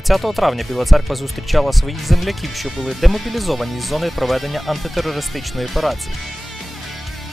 20 травня Біла Церква зустрічала своїх земляків, що були демобілізовані з зони проведення антитерористичної операції.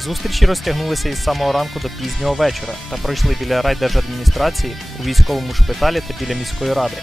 Зустрічі розтягнулися із самого ранку до пізнього вечора та пройшли біля райдержадміністрації, у військовому шпиталі та біля міської ради.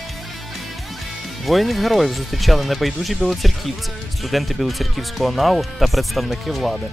Воїнів героїв зустрічали небайдужі білоцерківці, студенти білоцерківського НАУ та представники влади.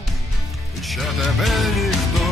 Ще тебе ніхто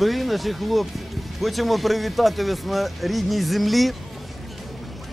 Дорогі наші хлопці, хочемо привітати вас на рідній землі.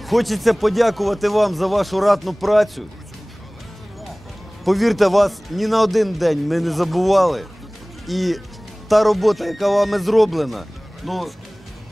Хочеться подякувати вам за вашу ратну працю. Повірте, вас ні на один день ми не забували. І та робота, яка вами зроблена, ну,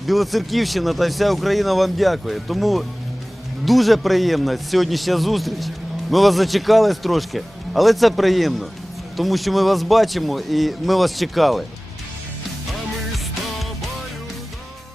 Білоцерківщина та вся Україна вам дякує. Тому дуже приємна сьогоднішня зустріч. Ми вас зачекались трошки, але це приємно, тому що ми вас бачимо і ми вас чекали.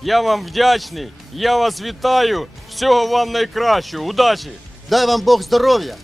Я вам вдячний, я вас вітаю. Всього вам найкращого. Удачі! Дай вам Бог здоров'я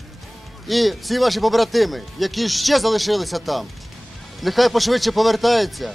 і всі ваші побратими, які ще залишилися там. Нехай пошвидше повертаються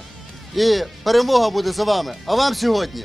і перемога буде за вами. А вам сьогодні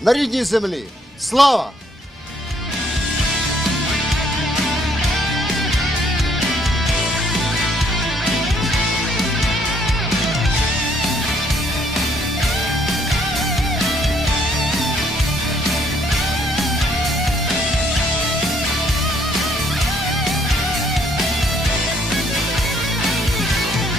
на рідній землі. Слава!